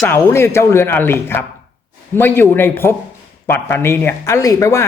เสาเนี่ยเจ้าเรือนอลิครับมาอยู่ในภพปัตตานีเนี่ยอลิแปลว่า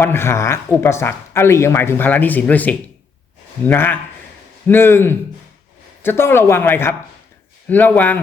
ปัญหาอุปสรรคอลิยังหมายถึงภาระนี้สินด้วยสินะฮะหนึ่งจะต้องระวังอะไรครับ ระวัง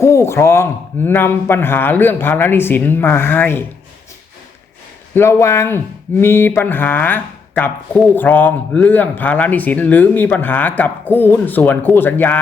คู่ครองนำปัญหาเรื่องภาระนี้สินมาให้ ระวังมีปัญหา กับคู่ครองเรื่องภาระหนี้สิน หรือมีปัญหากับคู่หุ้นส่วนคู่สัญญา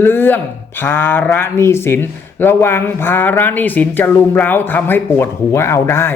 เรื่องภาระหนี้สิน ระวังภาระหนี้สินจะลุมเร้าทำให้ปวดหัวเอาได้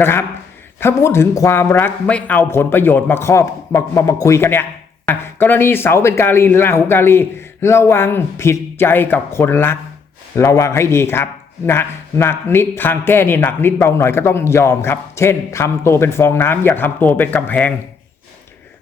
นะครับ ถ้าพูดถึงความรักไม่เอาผลประโยชน์มาครอบมามามาคุยกันเนี่ยกรณีเสาเป็นกาลีหรือราหูกาลี ระวังผิดใจกับคนรัก ระวังให้ดีครับ นะหนักนิดทางแก้นี่หนักนิดเบาหน่อยก็ต้องยอมครับ เช่นทำตัวเป็นฟองน้ำอย่าทำตัวเป็นกำแพง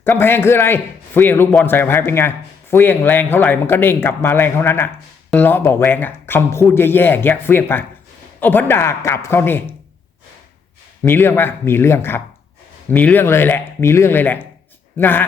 กำแพงคืออะไรเฟี้ยงลูกบอลใส่กำแพงเป็นไงเฟี้ยงแรงเท่าไหร่มันก็เด้งกลับมาแรงเท่านั้นอะเลาะเบาะแวงอะคำพูดแย่ๆอย่างเงี้ยเฟี้ยงไปเอาพัดด่ากลับเขานี่มีเรื่องปะมีเรื่องครับ มีเรื่องเลยแหละ มีเรื่องเลยแหละนะฮะ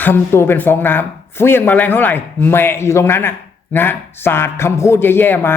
ทำตัวเป็นฟองน้ำเฟี้ยงมาแรงเท่าไหร่แหมะอยู่ตรงนั้นอะนะศาสตร์คำพูดแย่ๆมา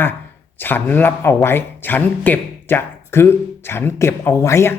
ฉันรับเอาไว้ ฉันเก็บจะคือฉันเก็บเอาไว้อะ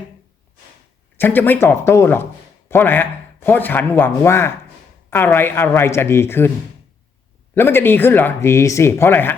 ฉันจะไม่ตอบโต้หรอก เพราะอะไรฮะเพราะฉันหวังว่าอะไรอะไรจะดีขึ้น แล้วมันจะดีขึ้นเหรอ ดีสิ เพราะอะไรฮะ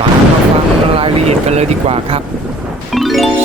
ตามมาฟังรายละเอียดกันเลยดีกว่าครับ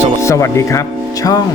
สวสวัสดีครับ ช่อง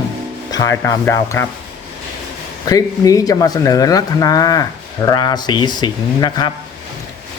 ทายตามดาวครับ คลิปนี้จะมาเสนอลัคนาราศีสิงห์นะครับ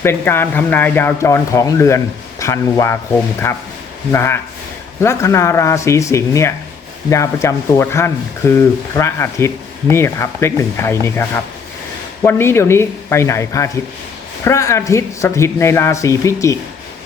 เป็นการทำนายดาวจรของเดือน ธันวาคมครับนะฮะลัคนาราศีสิงห์เนี่ยดาวประจำตัวท่านคือพระอาทิตย์นี่ครับเลขหนึ่งไทยนี่ครับ วันนี้เดี๋ยวนี้ไปไหนพระอาทิตย์ พระอาทิตย์สถิตในราศีพิจิก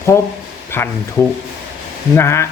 ภพพันธุนะฮะ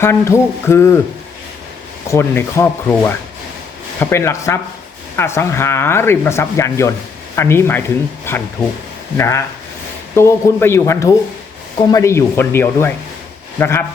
พันธุคือคนในครอบครัว ถ้าเป็นหลักทรัพย์อสังหาริมทรัพย์ยานยนต์ อันนี้หมายถึงพันธุนะฮะตัวคุณไปอยู่พันธุ ก็ไม่ได้อยู่คนเดียวด้วยนะครับ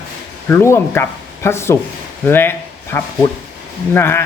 ร่วมกับพระศุกร์และพระพุธนะฮะ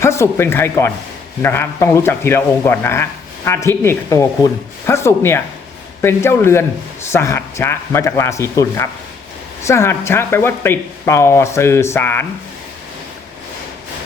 พระศุกร์เป็นใครก่อนนะครับ ต้องรู้จักทีละองค์ก่อนนะฮะอาทิตย์นี่ตัวคุณ พระศุกร์เนี่ยเป็นเจ้าเรือนสหัชชะมาจากราศีตุลครับ สหัชชะแปลว่าติดต่อสื่อสาร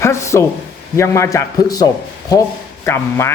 พระศุกร์ยังมาจากพฤกษบภพกรรมะ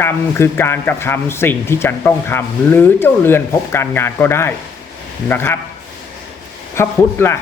กรรมคือการกระทำสิ่งที่ฉันต้องทำหรือเจ้าเรือนพบการงานก็ได้นะครับ พระพุทธล่ะ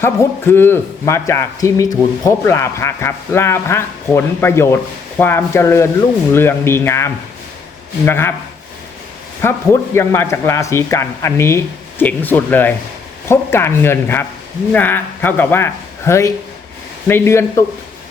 พระพุทธคือมาจากที่มิถุนภพลาภะครับ ลาภะผลประโยชน์ ความเจริญรุ่งเรืองดีงามนะครับ พระพุธยังมาจากราศีกันอันนี้เจ๋งสุดเลย พบการเงินครับนะฮะเท่ากับว่าเฮ้ยในเดือนตุ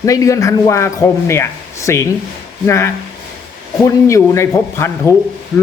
ในเดือนธันวาคมเนี่ยสิงนะฮะ คุณอยู่ในภพพันธุ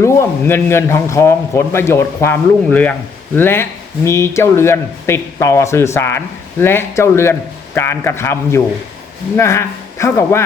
ร่วมเงินเงินทองทองผลประโยชน์ความรุ่งเรือง และมีเจ้าเรือนติดต่อสื่อสาร และเจ้าเรือนการกระทำอยู่นะฮะเท่ากับว่า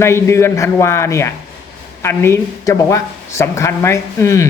ในเดือนธันวาเนี่ยอันนี้จะบอกว่าสำคัญไหมอืม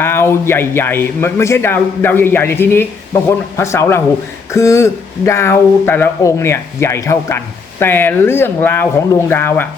ดาวใหญ่ๆมันไม่ใช่ดาวดาวใหญ่ๆในที่นี้ บางคนพระเสาร์ราหู คือดาวแต่ละองค์เนี่ยใหญ่เท่ากัน แต่เรื่องราวของดวงดาวอะ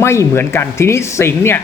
ไม่เหมือนกัน ทีนี้สิงเนี่ย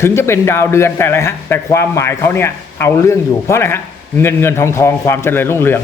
ถึงจะเป็นดาวเดือนแต่อะไรฮะ แต่ความหมายเขาเนี่ยเอาเรื่องอยู่เพราะอะไรฮะเงินเงินทองทองความเจริญรุ่งเรือง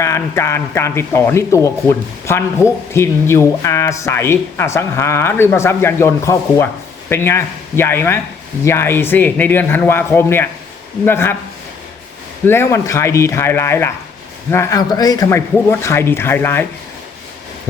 งานการการติดต่อนี่ตัวคุณ พันธุถิ่นอยู่อาศัย อสังหาริมาทรัพย์ยานยนต์ครอบครัว เป็นไงใหญ่ไหมใหญ่สิในเดือนธันวาคมเนี่ยนะครับ แล้วมันทายดีทายร้ายล่ะนะอ้าเอ้ยทำไมพูดว่าทายดีทายร้าย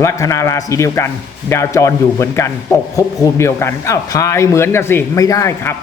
ลัคนาราศีเดียวกัน ดาวจรอยู่เหมือนกัน ตกภพภูมิเดียวกันอ้าวทายเหมือนกันสิไม่ได้ครับ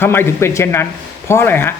ทำไมถึงเป็นเช่นนั้น เพราะอะไรฮะ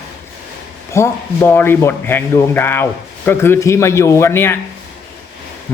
เพราะบริบทแห่งดวงดาว ก็คือที่มาอยู่กันเนี่ย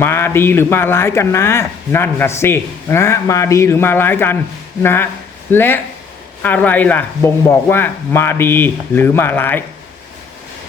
มาดีหรือมาร้ายกันนะ นั่นนะสินะฮะมาดีหรือมาร้ายกันนะฮะและอะไรล่ะ บ่งบอกว่ามาดีหรือมาร้าย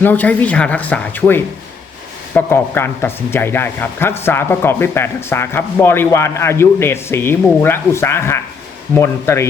เราใช้วิชาทักษะช่วย ประกอบการตัดสินใจได้ครับ ทักษะประกอบด้วย8ทักษะครับ บริวารอายุเดชสีมูลอุตสาหะ มนตรี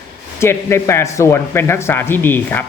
7 ใน 8 ส่วนเป็นทักษะที่ดีครับ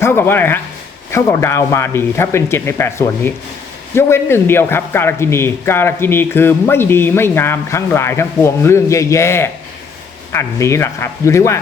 เท่ากับว่าอะไรฮะ เท่ากับดาวมาดี ถ้าเป็น 7 ใน 8 ส่วนนี้ ยกเว้นหนึ่งเดียวครับ การกินี การกินีคือไม่ดีไม่งามทั้งหลายทั้งปวงเรื่องแย่ๆ อันนี้แหละครับ อยู่ที่ว่า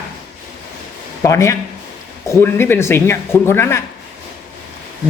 ตอนเนี้คุณที่เป็นสิงห์อะคุณคนนั้นอะ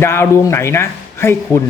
ดาวดวงไหนนะ ให้คุณ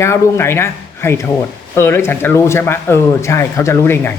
ดาวดวงไหนนะ ให้โทษ เออแล้วฉันจะรู้ใช่ไหมเออใช่เขาจะรู้ได้ไง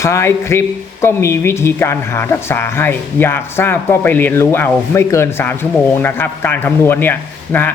ท้ายคลิปก็มีวิธีการหารักษาให้ อยากทราบก็ไปเรียนรู้เอา ไม่เกิน 3 ชั่วโมงนะครับ การคำนวณเนี่ยนะฮะ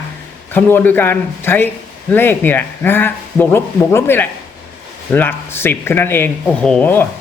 คำนวณโดยการใช้เลขนี่แหละนะฮะบวกลบบวกลบนี่แหละ หลักสิบแค่นั้นเอง โอ้โห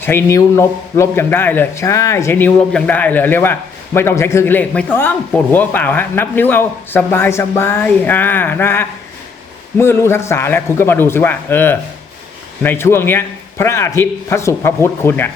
ใช้นิ้วลบลบยังได้เลย ใช่ใช้นิ้วลบยังได้เลย เรียกว่าไม่ต้องใช้เครื่องคิดเลข ไม่ต้องปวดหัวเปล่าฮะนับนิ้วเอาสบายสบายอ่านะฮะ เมื่อรู้ทักษะแล้วคุณก็มาดูสิว่า เออ ในช่วงเนี้ย พระอาทิตย์พระศุกร์พระพุธคุณเนี่ย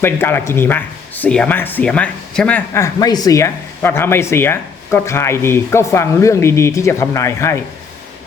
เป็นกาลกินีมาเสียมาเสียมาใช่ไหมอะไม่เสียก็ทำไม่เสียก็ทายดี ก็ฟังเรื่องดีๆ ที่จะทำนายให้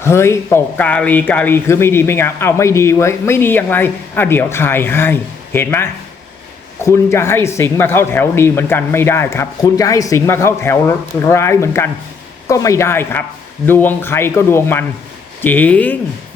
เฮ้ยตกกาลีกาลีคือไม่ดีไม่งามเอาไม่ดีเว้ยไม่ดีอย่างไรอะเดี๋ยวทายให้ เห็นไหมคุณจะให้สิงมาเข้าแถวดีเหมือนกันไม่ได้ครับ คุณจะให้สิงมาเข้าแถวร้ายเหมือนกัน ก็ไม่ได้ครับ ดวงใครก็ดวงมัน จริง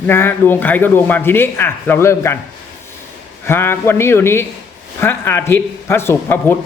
นะฮะดวงใครก็ดวงมันทีนี้อะเราเริ่มกัน หากวันนี้เดี๋ยวนี้ พระอาทิตย์พระศุกร์พระพุธ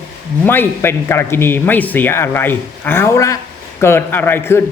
ไม่เป็นกาลกินีไม่เสียอะไร เอาละเกิดอะไรขึ้น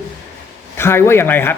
ทายว่าอย่างไรครับ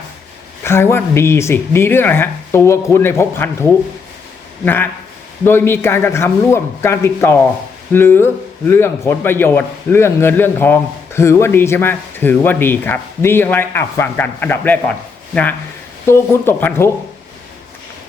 ทายว่าดีสิ ดีเรื่องอะไรฮะ ตัวคุณในภพพันธุนะฮะโดยมีการกระทำร่วมการติดต่อ หรือเรื่องผลประโยชน์ เรื่องเงินเรื่องทอง ถือว่าดีใช่ไหมถือว่าดีครับ ดีอย่างไรอะฟังกันอันดับแรกก่อนนะฮะ ตัวคุณตกพันธุก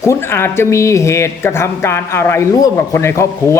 คุณอาจจะมีเหตุกระทำการอะไรร่วมกับคนในครอบครัว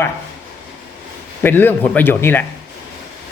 เป็นเรื่องผลประโยชน์นี่แหละ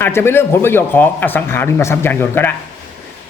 อาจจะเป็นเรื่องผลประโยชน์ของอสังหาริมทรัพย์ยานยนต์ก็ได้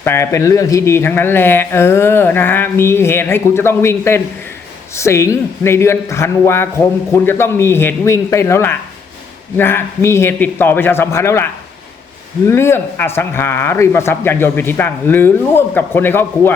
แต่เป็นเรื่องที่ดีทั้งนั้นแหละเออนะฮะมีเหตุให้คุณจะต้องวิ่งเต้น สิงในเดือนธันวาคม คุณจะต้องมีเหตุวิ่งเต้นแล้วล่ะนะฮะมีเหตุติดต่อประชาสัมพันธ์แล้วล่ะ เรื่องอสังหาริมทรัพย์ยานยนต์เป็นที่ตั้ง หรือร่วมกับคนในครอบครัว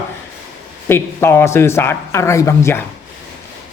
ติดต่อสื่อสารอะไรบางอย่าง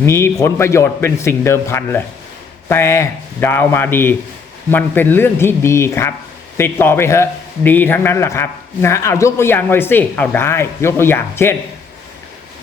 มีผลประโยชน์เป็นสิ่งเดิมพันเลย แต่ดาวมาดี มันเป็นเรื่องที่ดีครับ ติดต่อไปเถอะดีทั้งนั้นแหละครับนะเอายกตัวอย่างหน่อยสิเอาได้ ยกตัวอย่าง เช่น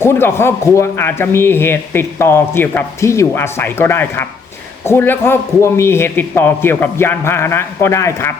คุณกับครอบครัวอาจจะมีเหตุติดต่อเกี่ยวกับที่อยู่อาศัยก็ได้ครับ คุณและครอบครัวมีเหตุติดต่อเกี่ยวกับยานพาหนะก็ได้ครับ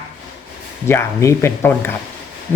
อย่างนี้เป็นต้นครับ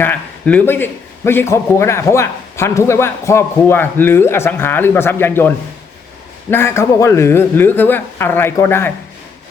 นะหรือไม่ ไม่ใช่ครอบครัวก็ได้ เพราะว่าพันธุแปลว่าครอบครัว หรืออสังหาหริมทรัพย์ยานยนต์นะเขาบอกว่าหรือหรือคือว่าอะไรก็ได้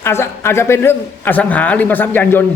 อาจจะอาจจะเป็นเรื่องอสังหาริมทรัพย์ยานยนต์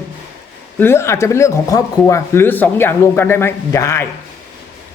หรืออาจจะเป็นเรื่องของครอบครัว หรือสองอย่างรวมกันได้ไหมได้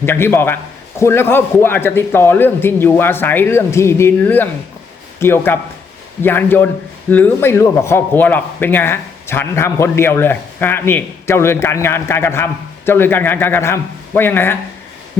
อย่างที่บอกอะคุณและครอบครัวอาจจะติดต่อเรื่องที่อยู่อาศัยเรื่องที่ดินเรื่องเกี่ยวกับยานยนต์ หรือไม่ร่วมกับครอบครัวหรอกเป็นไงฮะฉันทำคนเดียวเลยนะฮะนี่เจ้าเรือนการงานการกระทำเจ้าเรือนการงานการกระทำว่ายังไงฮะ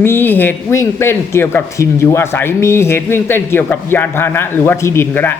มีเหตุวิ่งเต้นเกี่ยวกับถิ่นอยู่อาศัย มีเหตุวิ่งเต้นเกี่ยวกับยานพาหนะ หรือว่าที่ดินก็ได้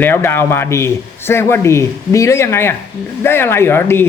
แล้วดาวมาดีแสดงว่าดี ดีแล้วยังไงอะได้อะไรเหรอดี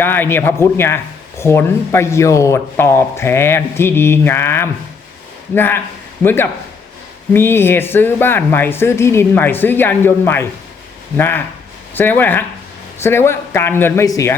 ได้เนี่ยพระพุทธไงผลประโยชน์ตอบแทนที่ดีงามนะฮะเหมือนกับมีเหตุซื้อบ้านใหม่ ซื้อที่ดินใหม่ ซื้อยานยนต์ใหม่นะแสดงว่าอะไรฮะแสดงว่าการเงินไม่เสีย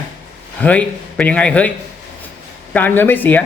เฮ้ย เป็นยังไงเฮ้ย การเงินไม่เสีย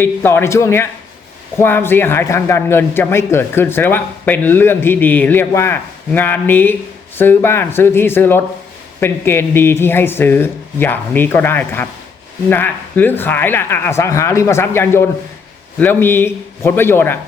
ติดต่อในช่วงเนี้ยความเสียหายทางการเงินจะไม่เกิดขึ้นแสดงว่าเป็นเรื่องที่ดี เรียกว่างานนี้ซื้อบ้านซื้อที่ซื้อรถ เป็นเกณฑ์ดีที่ให้ซื้ออย่างนี้ก็ได้ครับนะหรือขายละอะอสังหาริมทรัพย์ยานยนต์ แล้วมีผลประโยชน์อะ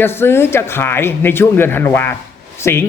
จะซื้อจะขายในช่วงเดือนธันวาสิง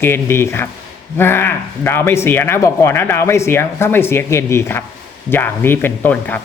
เกณฑ์ดีครับ ดาวไม่เสียนะบอกก่อนนะดาวไม่เสียถ้าไม่เสียเกณฑ์ดีครับ อย่างนี้เป็นต้นครับ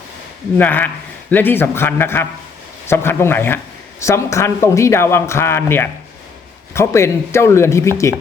นะฮะและที่สำคัญนะครับสำคัญตรงไหนฮะสำคัญตรงที่ดาวอังคารเนี่ยเขาเป็นเจ้าเรือนที่พิจิก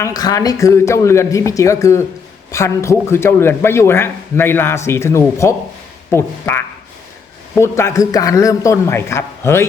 อังคารนี่คือเจ้าเรือนที่พิจิกก็คือ พันธุคือเจ้าเรือนไปอยู่นะฮะในราศีธนูพบปุตตะ ปุตตะคือการเริ่มต้นใหม่ครับ เฮ้ย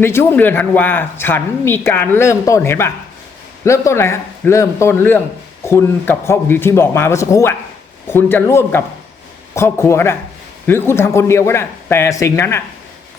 ในช่วงเดือนธันวาฉันมีการเริ่มต้นเห็นปะ เริ่มต้นอะไรฮะเริ่มต้นเรื่องคุณกับครอบครัวที่บอกมาเมื่อสักครู่อะคุณจะร่วมกับครอบครัวก็ได้ หรือคุณทำคนเดียวก็ได้ แต่สิ่งนั้นอะ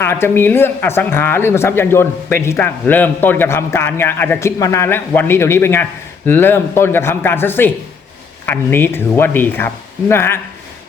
อาจจะมีเรื่องอสังหาริมทรัพย์ยานยนต์เป็นที่ตั้ง เริ่มต้นกระทำการงานอาจจะคิดมานานแล้ววันนี้เดี๋ยวนี้เป็นไงเริ่มต้นกระทำการซะสิอันนี้ถือว่าดีครับนะฮะ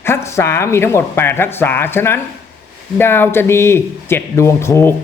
ทักษะมีทั้งหมด 8 ทักษะฉะนั้น ดาวจะดี 7 ดวงถูก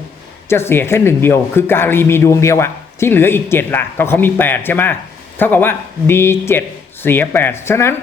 จะเสียแค่หนึ่งเดียว คือกาลีมีดวงเดียวอะ ที่เหลืออีก 7ล่ะก็เขามี 8 ใช่ไหมเท่ากับว่าดี7เสีย 8 ฉะนั้น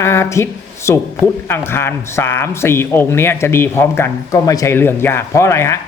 อาทิตย์ศุกร์พุธอังคารสามสี่องค์เนี้ยจะดีพร้อมกันก็ไม่ใช่เรื่องยาก เพราะอะไรฮะ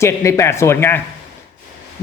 เจ็ดในแปดส่วนไง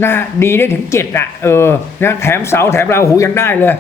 นะดีได้ถึงเจ็ดอะเออนะแถมเสาแถมราหูยังได้เลย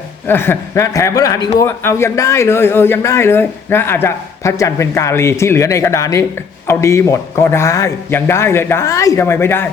นะแถมพฤหัสอีกรู้ว่าเอายังได้เลยเออยังได้เลยนะอาจจะพระจันทร์เป็นกาลีที่เหลือในกระดานนี้ เอาดีหมดก็ได้ยังได้เลยได้ทำไมไม่ได้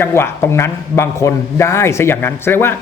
จังหวะตรงนั้นบางคนได้ซะอย่างนั้นแสดงว่า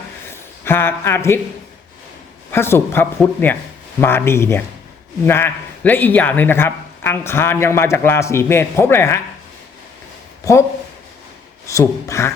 หากอาทิตย์พระศุกร์พระพุธเนี่ยมาดีเนี่ยนะและอีกอย่างหนึ่งนะครับ อังคารยังมาจากราศีเมษพบอะไรฮะพบสุภะ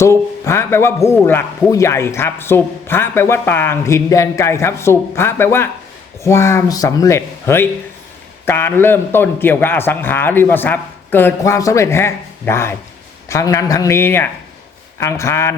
สุภะแปลว่าผู้หลักผู้ใหญ่ครับ สุภะแปลว่าต่างถิ่นแดนไกลครับ สุภะแปลว่า ความสำเร็จเฮ้ยการเริ่มต้นเกี่ยวกับอสังหาริมทรัพย์ เกิดความสำเร็จแฮะได้ ทั้งนั้นทั้งนี้เนี่ยอังคาร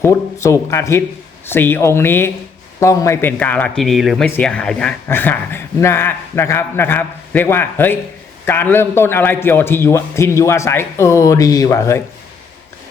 พุธศุกร์อาทิตย์สี่องค์นี้ต้องไม่เป็นกาลากินีหรือไม่เสียหายนะนะนะครับนะครับ เรียกว่าเฮ้ยการเริ่มต้นอะไรเกี่ยวที่อยู่ทินอยู่อาศัยเออดีว่ะเฮ้ย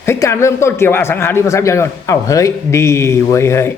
เฮ้ยการเริ่มต้นเกี่ยวอสังหาริมทรัพย์ยานยนต์เอ้าเฮ้ยดีเว้ยเฮ้ย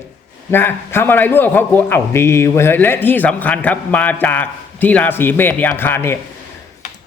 นะทำอะไรร่วมครอบครัวเอ้าดีเว้ยเฮ้ยและที่สำคัญครับมาจากที่ราศีเมษในอังคารเนี่ย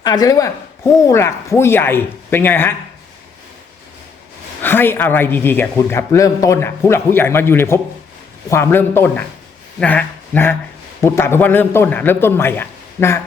อาจจะเรียกว่าผู้หลักผู้ใหญ่เป็นไงฮะ ให้อะไรดีๆแก่คุณครับ เริ่มต้นอะผู้หลักผู้ใหญ่มาอยู่ในภพความเริ่มต้นอะนะฮะนะฮะปุตตะแปลว่าเริ่มต้นอะเริ่มต้นใหม่อะนะฮะ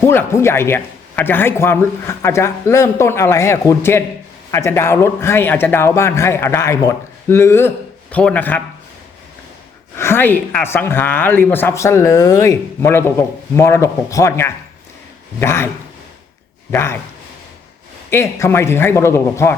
ผู้หลักผู้ใหญ่เนี่ยอาจจะให้ความอาจจะเริ่มต้นอะไรให้คุณ เช่น อาจจะดาวรถให้อาจจะดาวบ้านให้อะได้หมด หรือโทษนะครับ ให้อสังหาริมทรัพย์ซะเลย มรดกตกมรดกตกทอดไงได้ได้ เอ๊ะทำไมถึงให้มรดกตกทอด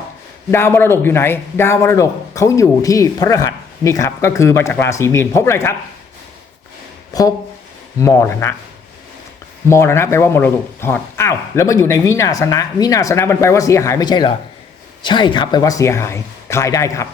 ดาวมรดกอยู่ไหน ดาวมรดกเขาอยู่ที่พระรหัสนี่ครับ ก็คือมาจากราศีมีนพบอะไรครับ พบมรณะมรณะแปลว่ามรดกตกทอดอ้าวแล้วมาอยู่ในวินาศนะ วินาศนะมันแปลว่าเสียหายไม่ใช่เหรอใช่ครับแปลว่าเสียหายทายได้ครับ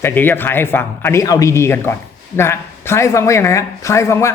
แต่เดี๋ยวจะทายให้ฟัง อันนี้เอาดีๆกันก่อนนะฮะทายให้ฟังว่าอย่างไรฮะทายให้ฟังว่า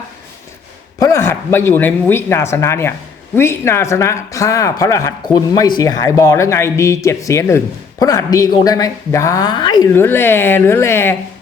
พระรหัสมาอยู่ในวินาศนะเนี่ย วินาศนะถ้าพระรหัสคุณไม่เสียหายบอแล้วไงดีเจ็ดเสียหนึ่งพระรหัสดีองค์ได้ไหมได้เหลือแลเหลือแล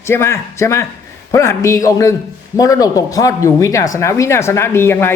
ใช่ไหมใช่ไหมพระรหัสดีองค์หนึ่งมรดกตกทอดอยู่วินาศนะวินาศนะดีอย่างไร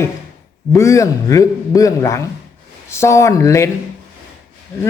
เบื้องลึกเบื้องหลัง ซ่อนเลน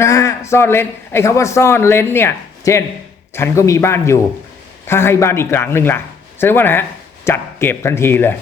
นะฮะซ่อนเลนไอ้คำว่าซ่อนเลนเนี่ยเช่น ฉันก็มีบ้านอยู่ ถ้าให้บ้านอีกหลังหนึ่งล่ะแสดงว่าอะไรฮะจัดเก็บทันทีเลย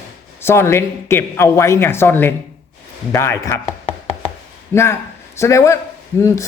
ซ่อนเลนเก็บเอาไว้ไงซ่อนเลน ได้ครับนะแสดงว่า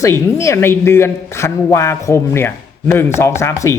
สิงเนี่ยในเดือนธันวาคมเนี่ยหนึ่งสองสามสี่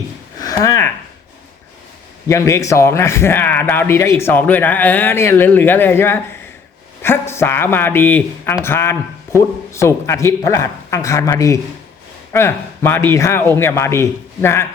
ห้ายังเหลืออีกสองนะดาวดีได้อีกสองด้วยนะ เออเนี่ยเหลือๆเลยใช่ไหมทักษามาดีอังคารพุธศุกร์อาทิตย์พฤหัสอังคารมาดีเออมาดีห้าองค์เนี่ยมาดีนะฮะ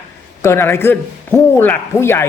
เกิดอะไรขึ้น ผู้หลักผู้ใหญ่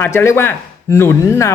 อาจจะเรียกว่าหนุนน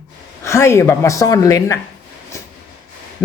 ำให้แบบมาซ่อนเลนน่ะ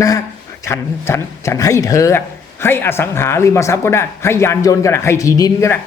นะฮะฉันฉันฉันให้เธออะให้อสังหาริมทรัพย์ก็ได้ ให้ยานยนต์ก็ได้ให้ที่ดินก็ได้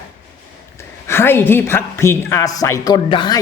ให้ที่พักพิงอาศัยก็ได้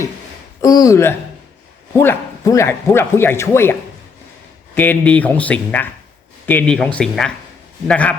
อื้อเลยผู้หลักผู้ใหญ่ผู้หลักผู้ใหญ่ช่วยอะเกณฑ์ดีของสิ่งนะ เกณฑ์ดีของสิ่งนะนะครับ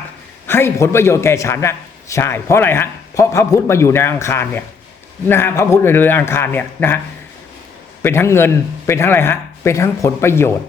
ให้ผลประโยชน์แก่ฉันนะใช่ เพราะอะไรฮะเพราะพระพุทธมาอยู่ในอังคารเนี่ยนะฮะพระพุทธในเรืออังคารเนี่ยนะฮะเป็นทั้งเงินเป็นทั้งอะไรฮะเป็นทั้งผลประโยชน์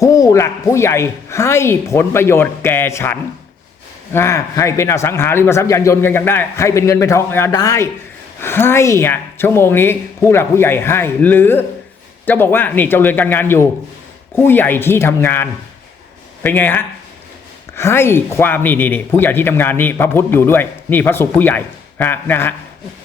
ผู้หลักผู้ใหญ่ให้ผลประโยชน์แก่ฉันให้เป็นอสังหาริมทรัพย์ยานยนต์กันยังได้ ให้เป็นเงินเป็นทองอะได้ ให้อะชั่วโมงนี้ผู้หลักผู้ใหญ่ให้ หรือจะบอกว่านี่เจ้าเรือนการงานอยู่ ผู้ใหญ่ที่ทำงาน เป็นไงฮะให้ความนี่นี่นี่ผู้ใหญ่ที่ทำงานนี่พระพุทธอยู่ด้วย นี่พระศุกร์ผู้ใหญ่นะนะฮะ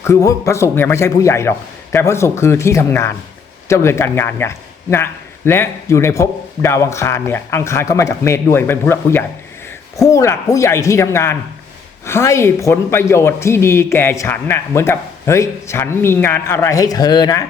คือพระพระศุกร์เนี่ยไม่ใช่ผู้ใหญ่หรอก แต่พระศุกร์คือที่ทำงาน เจ้าเรือนการงานไงนะ และอยู่ในภพดาวอังคารเนี่ยอังคารก็มาจากเมษด้วยเป็นผู้หลักผู้ใหญ่ ผู้หลักผู้ใหญ่ที่ทำงาน ให้ผลประโยชน์ที่ดีแก่ฉันน่ะเหมือนกับเฮ้ยฉันมีงานอะไรให้เธอนะ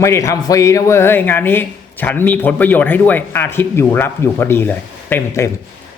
ไม่ได้ทำฟรีนะเว้ยเฮ้ยงานนี้ ฉันมีผลประโยชน์ให้ด้วยอาทิตย์อยู่รับอยู่พอดีเลย เต็มเต็ม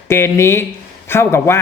เกณฑ์นี้เท่ากับว่า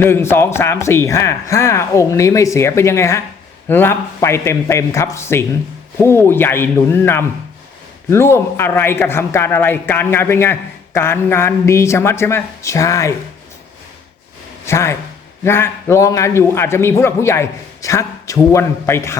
หนึ่งสองสามสี่ห้าห้าองค์นี้ไม่เสียเป็นยังไงฮะ รับไปเต็มเต็มครับสิงผู้ใหญ่หนุนนำ ร่วมอะไรกระทำการอะไร การงานเป็นไง การงานดีชะมัดใช่ไหมใช่ ใช่นะฮะรองงานอยู่อาจจะมีผู้หลักผู้ใหญ่ ชักชวนไปท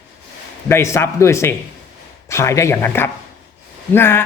ำได้ทรัพย์ด้วยสิถ่ายได้อย่างนั้นครับนะฮะ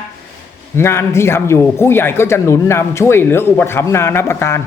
งานที่ทำอยู่ผู้ใหญ่ก็จะหนุนนำช่วยเหลืออุปถัมภ์นานาประการ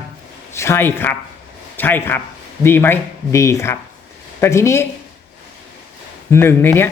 ใช่ครับ ใช่ครับ ดีไหม ดีครับ แต่ทีนี้หนึ่งในเนี้ย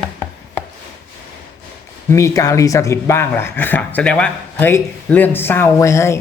มีการรีสถิตบ้างล่ะ แสดงว่าเฮ้ยเรื่องเศร้าไว้เฮ้ย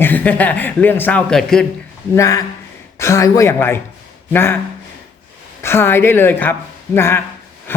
เรื่องเศร้าเกิดขึ้นนะทายว่าอย่างไรนะทายได้เลยครับนะฮะ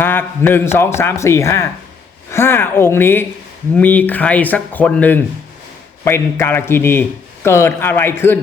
หากหนึ่งสองสามสี่ห้าห้าองค์นี้มีใครสักคนหนึ่งเป็นกาลกินีเกิดอะไรขึ้น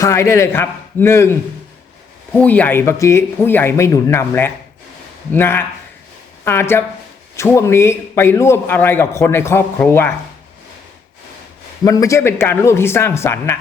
ทายได้เลยครับหนึ่งผู้ใหญ่เมื่อกี้ผู้ใหญ่ไม่หนุนนำแล้วนะอาจจะ ช่วงนี้ไปร่วมอะไรกับคนในครอบครัว มันไม่ใช่เป็นการร่วมที่สร้างสรรค์น่ะ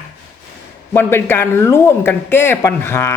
มันเป็นการร่วมกันแก้ปัญหา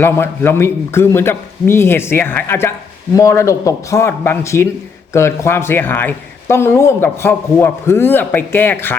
เรามาเรามีคือเหมือนกับมีเหตุเสียหาย อาจจะมรดกตกทอดบางชิ้น เกิดความเสียหาย ต้องร่วมกับครอบครัวเพื่อไปแก้ไข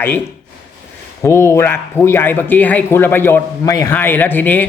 ผู้หลักผู้ใหญ่เมื่อกี้ให้คุณประโยชน์ไม่ให้แล้วทีนี้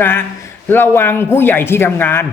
นะฮะระวังผู้ใหญ่ที่ทำงาน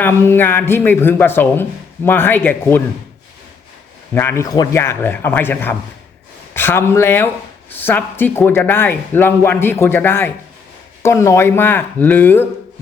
นำงานที่ไม่พึงประสงค์มาให้แก่คุณ งานนี้โคตรยากเลย เอามาให้ฉันทำทำแล้วทรัพย์ที่ควรจะได้ รางวัลที่ควรจะได้ ก็น้อยมาก หรือ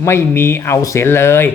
ไม่มีเอาเสียเลย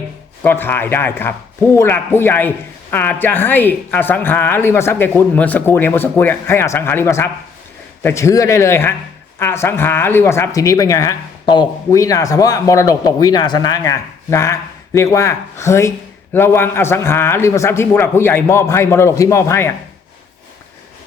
ก็ถ่ายได้ครับ ผู้หลักผู้ใหญ่อาจจะให้อสังหาริมทรัพย์แก่คุณเหมือนสกูเนี่ยเมื่อสกูเนี่ยให้อสังหาริมทรัพย์ แต่เชื่อได้เลยฮะอสังหาริมทรัพย์ทีนี้เป็นไงฮะตกวินาศเพราะมรดกตกวินาศนะไงนะฮะ เรียกว่า เฮ้ย ระวังอสังหาริมทรัพย์ที่ผู้หลักผู้ใหญ่มอบให้มรดกที่มอบให้อะ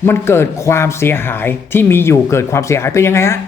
มันเกิดความเสียหายที่มีอยู่เกิดความเสียหายเป็นยังไงฮะ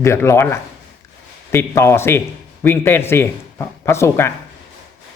เดือดร้อนล่ะ ติดต่อสิวิ่งเต้นสิพระสุกร์อะ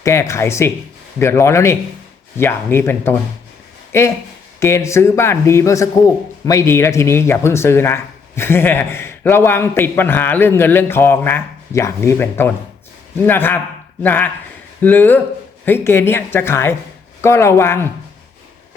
แก้ไขสิ เดือดร้อนแล้วนี่ อย่างนี้เป็นต้น เอ๊ะ เกณฑ์ซื้อบ้านดีเมื่อสักครู่ ไม่ดีแล้วทีนี้อย่าเพิ่งซื้อนะ ระวังติดปัญหาเรื่องเงินเรื่องทองนะ อย่างนี้เป็นต้นนะครับ นะฮะหรือเฮ้ยเกณฑ์เนี้ยจะขายก็ระวัง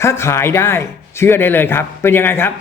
ถ้าขายได้เชื่อได้เลยครับ เป็นยังไงครับ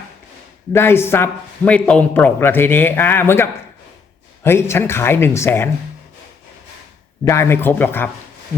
ได้ทรัพย์ไม่ตรงปกละทีนี้อ่าเหมือนกับเฮ้ยฉันขายหนึ่งแสนได้ไม่ครบหรอกครับ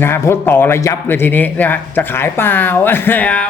นะเพราะต่อระยับเลยทีนี้นะฮะจะขายเปล่า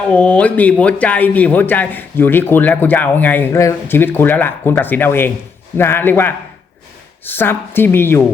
โอ้ยบีบหัวใจบีบหัวใจอยู่ที่คุณแล้วคุณจะเอาไงเรื่องชีวิตคุณแล้วล่ะ คุณตัดสินเอาเองนะฮะเรียกว่าทรัพย์ที่มีอยู่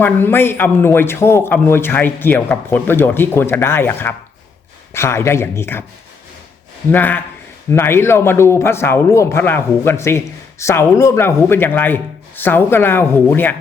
มันไม่อำนวยโชคอำนวยชัยเกี่ยวกับผลประโยชน์ที่ควรจะได้อะครับ ถ่ายได้อย่างนี้ครับนะไหนเรามาดูพระเสาร่วมพระราหูกันสิเสาร่วมราหูเป็นอย่างไร เสากับราหูเนี่ย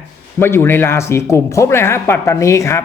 มาอยู่ในราศีกุมพบเลยฮะปัตตานีครับ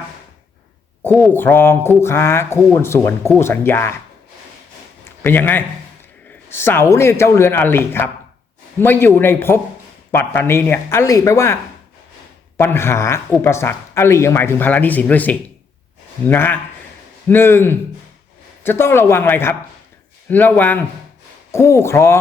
คู่ครองคู่ค้าคู่อุนส่วนคู่สัญญา เป็นยังไง เสาเนี่ยเจ้าเรือนอลิครับ มาอยู่ในภพปัตตานีเนี่ยอลิแปลว่า ปัญหาอุปสรรคอลิยังหมายถึงภาระหนี้สินด้วยสินะฮะหนึ่งจะต้องระวังอะไรครับ ระวังคู่ครอง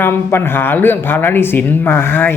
นำปัญหาเรื่องภาระหนี้สินมาให้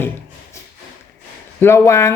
ระวัง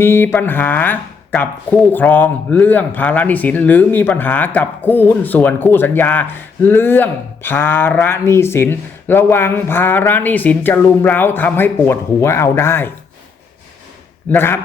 มีปัญหากับคู่ครองเรื่องภาระหนี้สิน หรือมีปัญหากับคู่หุ้นส่วนคู่สัญญา เรื่องภาระหนี้สิน ระวังภาระหนี้สินจะลุมเร้าทำให้ปวดหัวเอาได้ นะครับ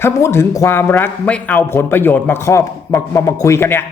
ถ้าพูดถึงความรักไม่เอาผลประโยชน์มาครอบมามามาคุยกันเนี่ย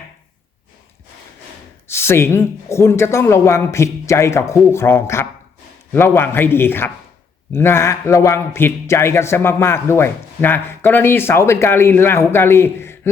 สิงคุณจะต้องระวังผิดใจกับคู่ครองครับ ระวังให้ดีครับนะฮะระวังผิดใจกันซะมากๆด้วยนะกรณีเสาเป็นกาลีหรือราหูกาลี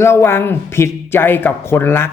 ระวังผิดใจกับคนรัก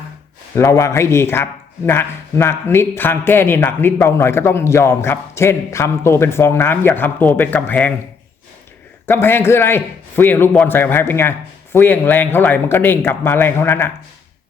ระวังให้ดีครับนะหนักนิดทางแก้นี่หนักนิดเบาหน่อยก็ต้องยอมครับ เช่นทำตัวเป็นฟองน้ำอย่าทำตัวเป็นกำแพง กำแพงคืออะไร เฟี้ยงลูกบอลใส่กำแพงเป็นไง เฟี้ยงแรงเท่าไหร่มันก็เด้งกลับมาแรงเท่านั้นอะ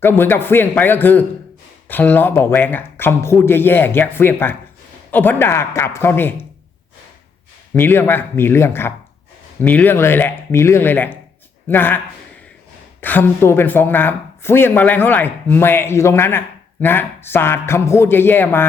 ก็เหมือนกับเฟี้ยงไปก็คือทะเลาะเบาะแวงอะคำพูดแย่ๆอย่เงี้ยเฟี้ยงไปเอาพัดด่ากลับเขานี่มีเรื่องปะมีเรื่องครับ มีเรื่องเลยแหละ มีเรื่องเลยแหละนะฮะทำตัวเป็นฟองน้ำเฟี้ยงมาแรงเท่าไหร่แหมะอยู่ตรงนั้นอะนะศาสตร์คำพูดแย่ๆมา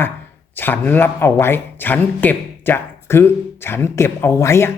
ฉันรับเอาไว้ ฉันเก็บจะคือฉันเก็บเอาไว้อะ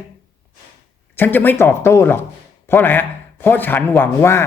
ฉันจะไม่ตอบโต้หรอก เพราะอะไรฮะเพราะฉันหวังว่า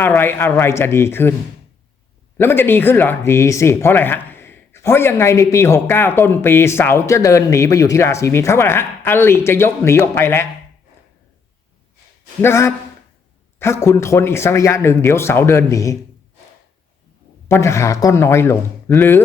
อะไรอะไรจะดีขึ้น แล้วมันจะดีขึ้นเหรอ ดีสิเพราะอะไรฮะเพราะยังไงในปี 69 ต้นปีเสาจะเดินหนีไปอยู่ที่ราศีมีนเพราะว่าอะไรฮะอลิจะยกหนีออกไปแล้วนะครับ ถ้าคุณทนอีกสักระยะหนึ่งเดี๋ยวเสาเดินหนีปัญหาก็น้อยลง หรือ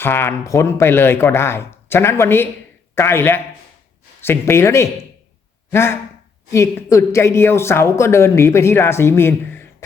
ผ่านพ้นไปเลยก็ได้ ฉะนั้นวันนี้ใกล้แล้วสิ้นปีแล้วนี่ นะอีกอึดใจเดียวเสาก็เดินหนีไปที่ราศีมีน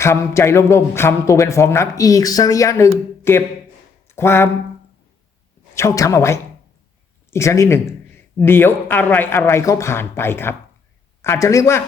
ทำใจร่มๆทำตัวเป็นฟองน้ำอีกสักระยะหนึ่งเก็บความชอกช้ำเอาไว้ อีกสักนิดหนึ่ง เดี๋ยวอะไรอะไรก็ผ่านไปครับ อาจจะเรียกว่า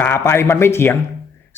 ด่าไปมันไม่เถียง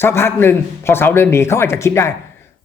สักพักหนึ่งพอเสาเดินหนีเขาอาจจะคิดได้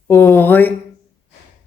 โอ้ย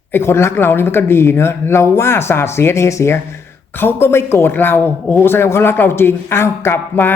ไอคนรักเรานี่มันก็ดีเนอะเราว่าสาดเสียเทเสีย เขาก็ไม่โกรธเรา โอ้โหแสดงเขารักเราจริงอ้าวกลับมา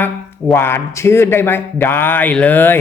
หวานชื่นได้ไหม ได้เลย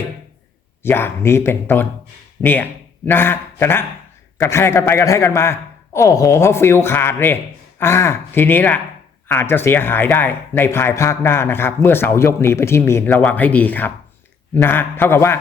อย่างนี้เป็นต้น เนี่ยนะฮะแต่ถ้ากระแทกกันไปกระแทกกันมา โอ้โหเพราะฟิลขาดเลยอ่า ทีนี้ล่ะ อาจจะเสียหายได้ในภายภาคหน้านะครับ เมื่อเสายกหนีไปที่มีนระวังให้ดีครับ นะฮะเท่ากับว่า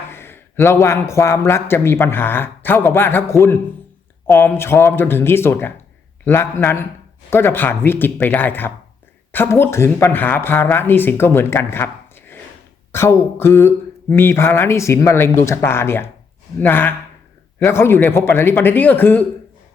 ระวังความรักจะมีปัญหา เท่ากับว่าถ้าคุณออมชอมจนถึงที่สุดอะรักนั้น ก็จะผ่านวิกฤตไปได้ครับ ถ้าพูดถึงปัญหาภาระหนี้สินก็เหมือนกันครับ เข้าคือมีภาระหนี้สินมาเล็งดวงชะตาเนี่ยนะฮะแล้วเขาอยู่ในภพปัตตานีปัตตานีก็คือ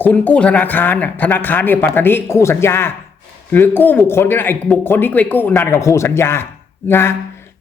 คุณกู้ธนาคารน่ะธนาคารเนี่ยปัตตานีคู่สัญญา หรือกู้บุคคลก็ได้ไอ้บุคคลที่ไปกู้นั่นกับคู่สัญญานะ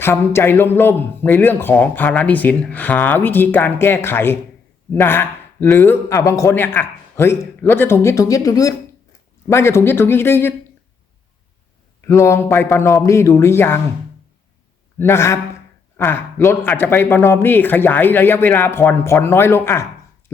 ทำใจล่มๆในเรื่องของภาระหนี้สินหาวิธีการแก้ไขนะฮะหรืออ่าบางคนเนี่ยอะเฮ้ยรถจะถูกยึดถูกยึดถูกยึด บ้านจะถูกยึดถูกยึดยึดลองไปประนอมหนี้ดูหรือยังนะครับอะรถอาจจะไปประนอมหนี้ขยายระยะเวลาผ่อนผ่อนน้อยลงอะ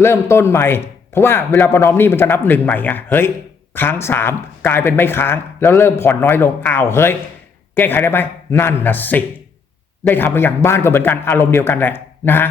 เริ่มต้นใหม่ เพราะว่าเวลาประนอมหนี้มันจะนับหนึ่งใหม่ไงเฮ้ยค้างสามกลายเป็นไม่ค้าง แล้วเริ่มผ่อนน้อยลงอ้าวเฮ้ย แก้ไขได้ไหมนั่นน่ะสิ ได้ทำมาอย่างบ้านก็เหมือนกันอารมณ์เดียวกันแหละนะฮะ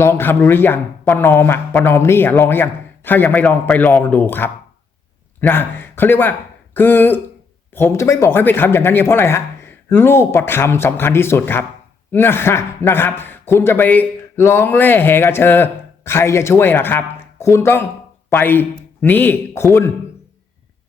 ลองทำดูหรือยังประนอมอะประนอมหนี่อะลองหรือยัง ถ้ายังไม่ลองไปลองดูครับ นะเขาเรียกว่าคือผมจะไม่บอกให้ไปทำอย่างนั้นเนี่ยเพราะอะไรฮะรูกประธรรมสำคัญที่สุดครับนะนะครับ คุณจะไปร้องแล่แหกระเชอใครจะช่วยล่ะครับ คุณต้องไปนี่คุณ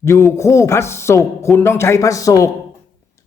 อยู่คู่พัสสุขคุณต้องใช้พัสสุข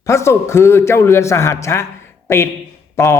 พัสสุขคือเจ้าเรือนสหัชชะ ติดต่อ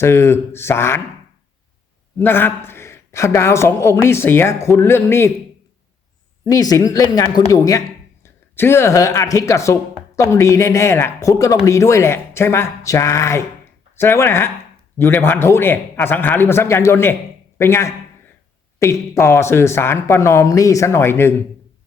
สื่อสารนะครับ ถ้าดาวสององค์นี่เสียคุณเรื่องหนี้ นี้สินเล่นงานคุณอยู่เนี้ย เชื่อเหอะอาทิตย์กับศุกร์ต้องดีแน่ๆแหละพุธก็ต้องดีด้วยแหละ ใช่ไหมใช่แสดงว่าอะไรฮะ อยู่ในพันธุเนี่ยอสังหาริมทรัพย์ยานยนต์เนี่ยเป็นไงติดต่อสื่อสารประนอมหนี้ซะหน่อยหนึ่ง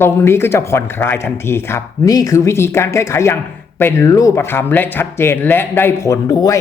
ตรงนี้ก็จะผ่อนคลายทันทีครับ นี่คือวิธีการแก้ไขอย่างเป็นรูปธรรมและชัดเจนและได้ผลด้วย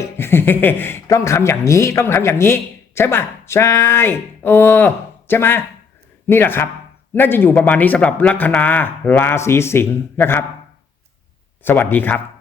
ต้องทำอย่างนี้ต้องทำอย่างนี้ ใช่ปะใช่เออใช่ไหมนี่แหละครับ น่าจะอยู่ประมาณนี้สำหรับลัคนาราศีสิงห์นะครับ สวัสดีครับ